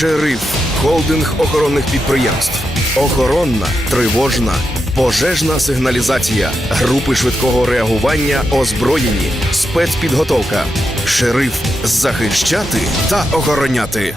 Шериф холдинг охоронних підприємств. Охоронна, тривожна, пожежна сигналізація, групи швидкого реагування, озброєні, спецпідготовка. Шериф захищати та охороняти.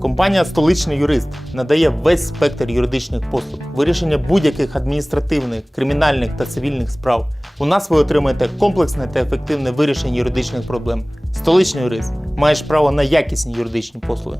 Компанія Столичний юрист надає весь спектр юридичних послуг, вирішення будь-яких адміністративних, кримінальних та цивільних справ. У нас ви отримаєте комплексне та ефективне вирішення юридичних проблем. Столичний юрист маєш право на якісні юридичні послуги.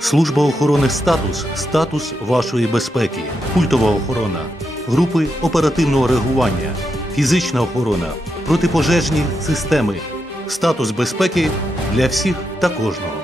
Служба охорони статус статус вашої безпеки, культова охорона, групи оперативного реагування, фізична охорона, протипожежні системи, статус безпеки для всіх та кожного.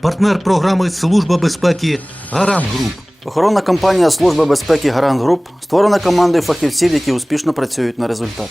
Партнер програми Служба безпеки Гарант Груп. Охоронна компанія Служби безпеки Гарант Груп створена командою фахівців, які успішно працюють на результат.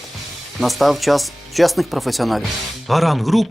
Настав час чесних професіоналів. Гарант Груп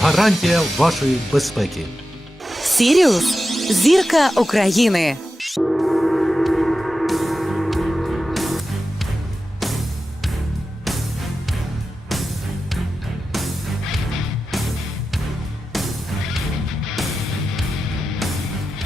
гарантія вашої безпеки. Сіріус зірка України.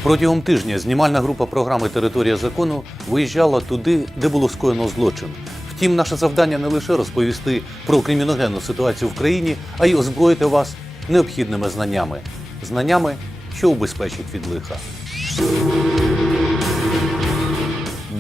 Протягом тижня знімальна група програми Територія закону виїжджала туди, де було скоєно злочин. Втім, наше завдання не лише розповісти про криміногенну ситуацію в країні, а й озброїти вас необхідними знаннями, знаннями, що убезпечить від лиха.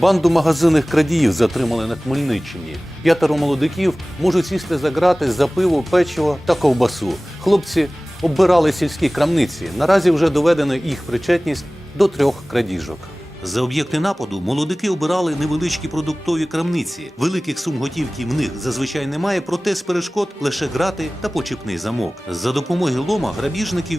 Банду магазинних крадіїв затримали на Хмельниччині. П'ятеро молодиків можуть сісти за грати за пиво, печиво та ковбасу. Хлопці оббирали сільські крамниці. Наразі вже доведено їх причетність до трьох крадіжок. За об'єкти нападу молодики обирали невеличкі продуктові крамниці. Великих сум готівки в них зазвичай немає, проте з перешкод лише грати та почіпний замок. За допомоги лома грабіжники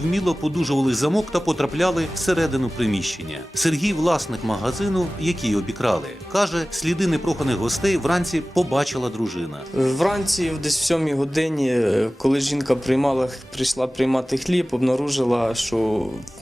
вміло подужували замок та потрапляли всередину приміщення. Сергій, власник магазину, який обікрали, каже, сліди непроханих гостей вранці побачила дружина. Вранці, десь в сьомій годині, е, коли жінка приймала, прийшла приймати хліб, обнаружила, що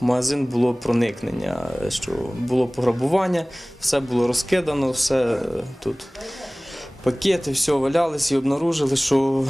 в магазин було проникнення, е, що було пограбування, все було розкидано, все е, тут пакети, все валялись і обнаружили, що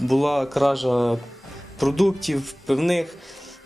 була кража продуктів, пивних,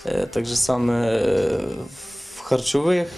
е, так же саме е, харчових.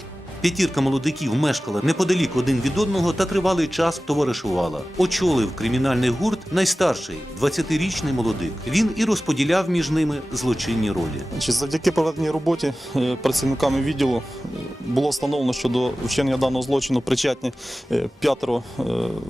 П'ятірка молодиків мешкала неподалік один від одного та тривалий час товаришувала. Очолив кримінальний гурт найстарший 20-річний молодик. Він і розподіляв між ними злочинні ролі. Завдяки проведеній роботі е, працівниками відділу е, було встановлено, що до вчинення даного злочину причетні е, п'ятеро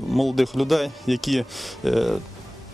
молодих людей, які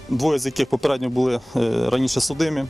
двоє з яких попередньо були раніше судимі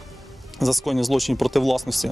за скоєння злочинів проти власності.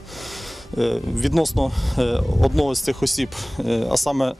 Е, Відносно е, одного з цих осіб, е, а саме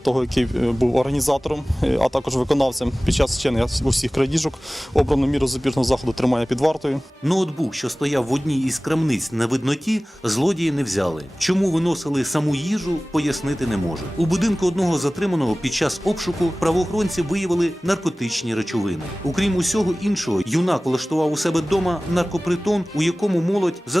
того, який був організатором, а також виконавцем під час вчинення усіх крадіжок, обрано міру запірного заходу тримає під вартою. Ноутбук, що стояв в одній із крамниць на видноті, злодії не взяли. Чому виносили саму їжу, пояснити не може. У будинку одного затриманого під час обшуку правоохоронці виявили наркотичні речовини. Окрім усього іншого, юнак влаштував у себе вдома наркопритон, у якому молодь за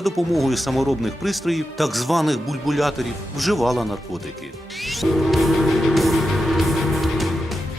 допомогою саморобних пристроїв, так званих бульбуляторів, вживала наркотики.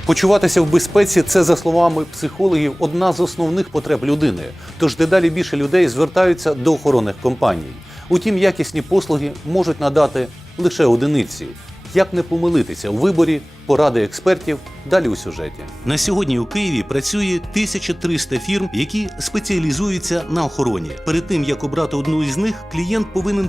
Почуватися в безпеці це, за словами психологів, одна з основних потреб людини. Тож дедалі більше людей звертаються до охоронних компаній. Утім, якісні послуги можуть надати лише одиниці. Як не помилитися у виборі, поради експертів далі у сюжеті. На сьогодні у Києві працює 1300 фірм, які спеціалізуються на охороні. Перед тим як обрати одну із них, клієнт повинен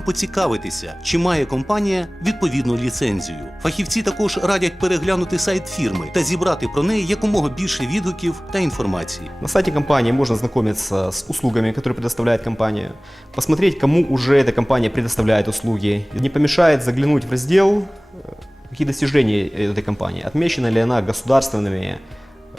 поцікавитися, чи має компанія відповідну ліцензію. Фахівці також радять переглянути сайт фірми та зібрати про неї якомога більше відгуків та інформації. На сайте компании можно знакомиться с услугами, которые предоставляет компания, посмотреть, кому уже эта компания предоставляет услуги. Не помешает заглянуть в раздел, э, какие достижения этой компании, отмечена ли она государственными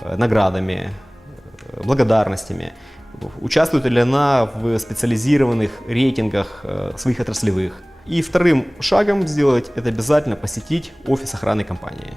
э, наградами, э, благодарностями, участвует ли она в специализированных рейтингах э, своих отраслевых. И вторым шагом сделать это обязательно посетить офис охраны компании.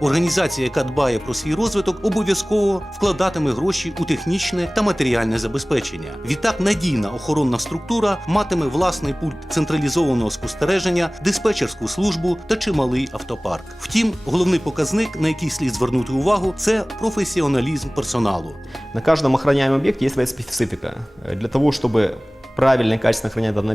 Організація, яка дбає про свій розвиток, обов'язково вкладатиме гроші у технічне та матеріальне забезпечення. Відтак, надійна охоронна структура матиме власний пульт централізованого спостереження, диспетчерську службу та чималий автопарк. Втім, головний показник, на який слід звернути увагу, це професіоналізм персоналу. На каждом охраняемом объекте есть своя специфика. Э, Для того, чтобы правильно и качественно охранять данный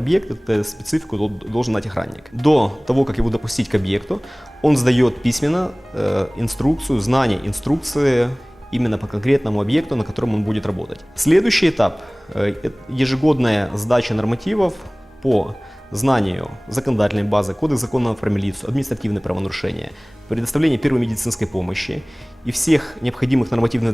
объект, эту специфику дол- должен знать охранник. До того, как его допустить к объекту, он сдает письменно э, инструкцию, знание инструкции именно по конкретному объекту, на котором он будет работать. Следующий этап э, – это ежегодная сдача нормативов по знанию законодательной базы, кодекс законов про милицию, административные правонарушения, предоставление первой медицинской помощи и всех необходимых нормативных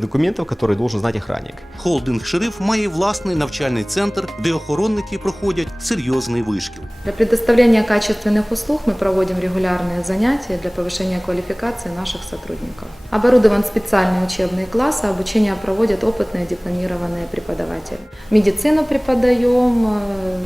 документов, которые должен знать охранник. Холдинг Шериф має власний навчальний центр, де охоронники проходять серйозний вишкіл. Для предоставления качественных услуг мы проводим регулярные занятия для повышения квалификации наших сотрудников. Оборудован специальные учебные классы, обучение проводят опытные дипломированные преподаватели. Медицину преподаем, э,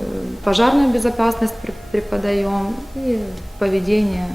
пожарную безопасность пр- преподаем и поведение,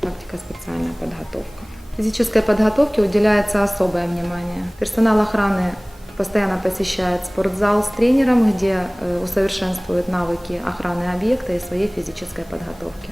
практика специальная подготовка. Физической подготовке уделяется особое внимание. Персонал охраны постоянно посещает спортзал с тренером, где э, усовершенствует навыки охраны объекта и своей физической подготовки.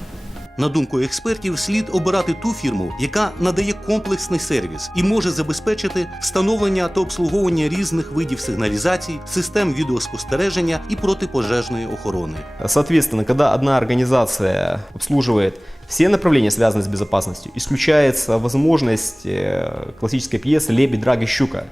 На думку експертів, слід обирати ту фірму, яка надає комплексний сервіс і може забезпечити встановлення та обслуговування різних видів сигналізацій, систем відеоспостереження і протипожежної охорони. Соответственно, когда одна организация обслуживает все направления, связанные с безопасностью, исключается возможность э, классической пьесы «Лебедь, драга, щука», э,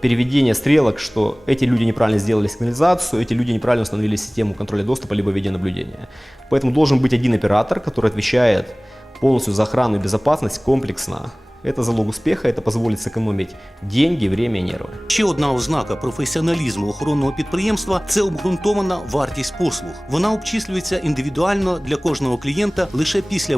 Переведение стрелок, что эти люди неправильно сделали сигнализацию, эти люди неправильно установили систему контроля доступа либо видеонаблюдения. Поэтому должен быть один оператор, который отвечает полностью за охрану и безопасность комплексно. Это залог успеха, это позволит сэкономить деньги, время и нервы. Ще одна ознака професіоналізму охоронного підприємства це обґрунтована вартість послуг. Вона обчислюється індивідуально для кожного клієнта лише після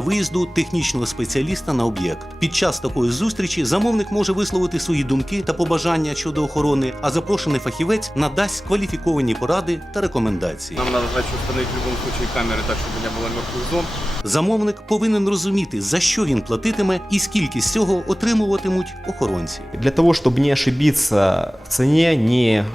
виїзду технічного спеціаліста на об'єкт. Під час такої зустрічі замовник може висловити свої думки та побажання щодо охорони, а запрошений фахівець надасть кваліфіковані поради та рекомендації. Нам надо, значит, установить в любом случае камеры так, чтобы не было мертвых зон. Замовник повинен розуміти, за що він платитиме і скільки з цього Отримуватимуть охоронці. Для того, чтобы не ошибиться в цене, не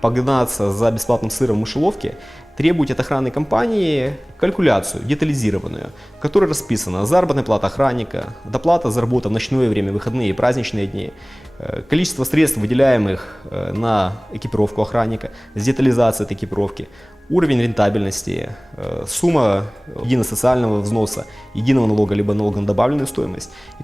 погнаться за бесплатным сыром в мышеловке, требуйте от охранной компании калькуляцию детализированную, в которой расписана заработная плата охранника, доплата за работу в ночное время, выходные и праздничные дни, э, количество средств, выделяемых э, на экипировку охранника, с детализацией этой экипировки, уровень рентабельности, э, сумма единого социального взноса, единого налога, либо налога на добавленную стоимость. И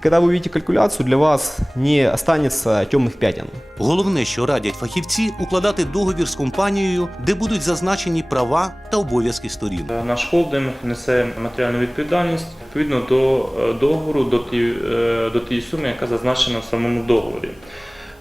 когда вы увидите калькуляцию, для вас не останется темных пятен. Головне, що радять фахівці, укладати договір з компанією, де будуть зазначені права та обов'язки сторін. Наш холдинг несе матеріальну відповідальність відповідно до е, договору, до тієї, е, до тієї суми, яка зазначена в самому договорі.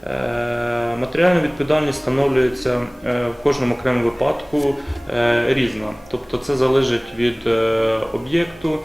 Е, Матеріальна відповідальність встановлюється е, в кожному окремому випадку е, різна. Тобто це залежить від об'єкту,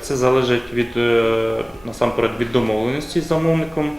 це залежить від насамперед від домовленості з замовником,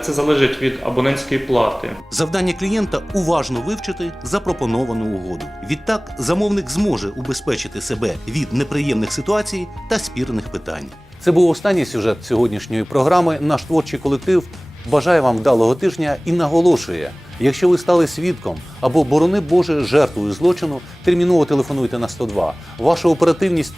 це залежить від абонентської плати. Завдання клієнта уважно вивчити запропоновану угоду. Відтак, замовник зможе убезпечити себе від неприємних ситуацій та спірних питань. Це був останній сюжет сьогоднішньої програми. Наш творчий колектив бажає вам вдалого тижня і наголошує. Якщо ви стали свідком або борони Боже жертвою злочину, терміново телефонуйте на 102. Ваша оперативність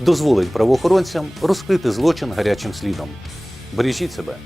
дозволить правоохоронцям розкрити злочин гарячим слідом. Бережіть себе.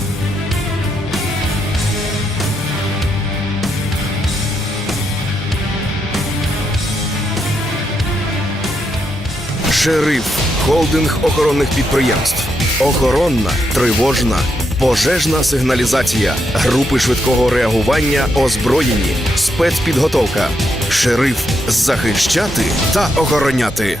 Шериф холдинг охоронних підприємств. Охоронна, тривожна, пожежна сигналізація, групи швидкого реагування, озброєні, спецпідготовка. Шериф захищати та охороняти.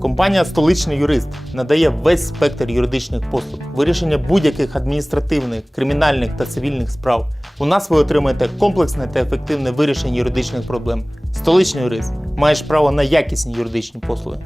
Компанія Столичний юрист надає весь спектр юридичних послуг, вирішення будь-яких адміністративних, кримінальних та цивільних справ. У нас ви отримаєте комплексне та ефективне вирішення юридичних проблем. Столичний юрист маєш право на якісні юридичні послуги.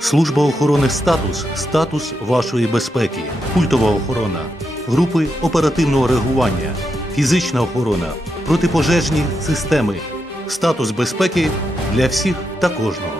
Служба охорони статус статус вашої безпеки, культова охорона, групи оперативного реагування, фізична охорона, протипожежні системи, статус безпеки для всіх та кожного.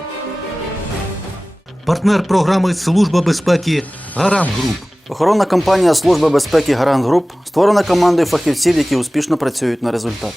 Партнер програми Служба безпеки Гарант Груп. Охоронна компанія Служба безпеки Гарант Груп створена командою фахівців, які успішно працюють на результат.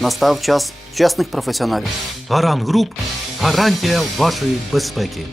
Настав час чесних професіоналів. Гарант Груп гарантія вашої безпеки.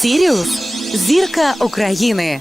Сіріус зірка України.